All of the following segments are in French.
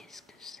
Qu'est-ce que c'est?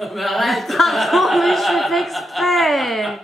mais arrête Pardon, mais je fais pas exprès.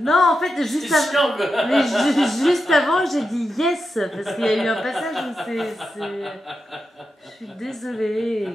Non, en fait, juste, av- chiant, mais ju- juste avant, j'ai dit yes, parce qu'il y a eu un passage où c'est- Je suis désolée.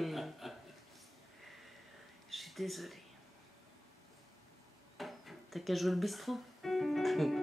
Je suis désolée. T'as qu'à jouer le bistrot.